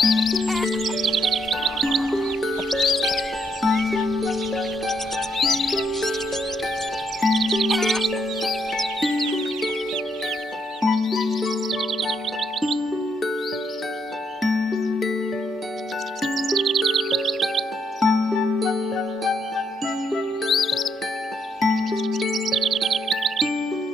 É.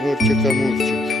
Мурчик, Мурчик. А